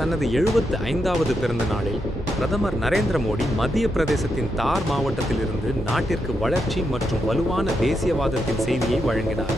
தனது எழுபத்து ஐந்தாவது பிறந்த நாளில் பிரதமர் நரேந்திர மோடி மத்திய பிரதேசத்தின் தார் மாவட்டத்திலிருந்து நாட்டிற்கு வளர்ச்சி மற்றும் வலுவான தேசியவாதத்தின் செய்தியை வழங்கினார்.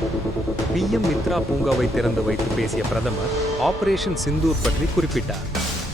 பிஎம் மித்ரா பூங்காவை திறந்து வைத்து பேசிய பிரதமர் ஆபரேஷன் சிந்தூர் பற்றி குறிப்பிட்டார்.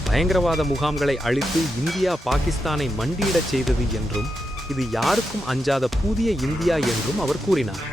பயங்கரவாத முகாம்களை அழித்து இந்தியா பாகிஸ்தானை மண்டியிடச் செய்தது என்றும் இது யாருக்கும் அஞ்சாத புதிய இந்தியா என்றும் அவர் கூறினார்.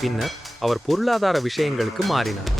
பின்னர் அவர் பொருளாதார விஷயங்களுக்கு மாறினார்.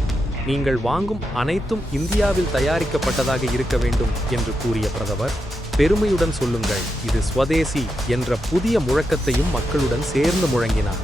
நீங்கள் வாங்கும் அனைத்தும் இந்தியாவில் தயாரிக்கப்பட்டதாக இருக்க வேண்டும் என்று கூறிய பிரதமர் பெருமையுடன் சொல்லுங்கள் இது ஸ்வதேசி என்ற புதிய முழக்கத்தையும் மக்களுடன் சேர்ந்து முழங்கினார்.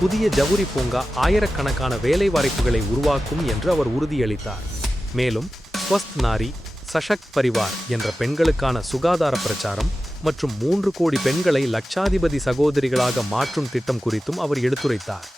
புதிய ஜவுரி பூங்கா ஆயிரக்கணக்கான வேலைவாய்ப்புகளை உருவாக்கும் என்று அவர் உறுதியளித்தார். மேலும் ஸ்வஸ்த் நாரி சஷக்த் பரிவார் என்ற பெண்களுக்கான சுகாதார பிரச்சாரம் மற்றும் மூன்று கோடி பெண்களை லட்சாதிபதி சகோதரிகளாக மாற்றும் திட்டம் குறித்தும் அவர் எடுத்துரைத்தார்.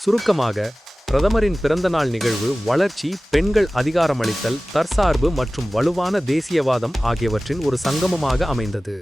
சுருக்கமாக பிரதமரின் பிறந்தநாள் நிகழ்வு வளர்ச்சி பெண்கள் அதிகாரமளித்தல் தற்சார்பு மற்றும் வலுவான தேசியவாதம் ஆகியவற்றின் ஒரு சங்கமமாக அமைந்தது.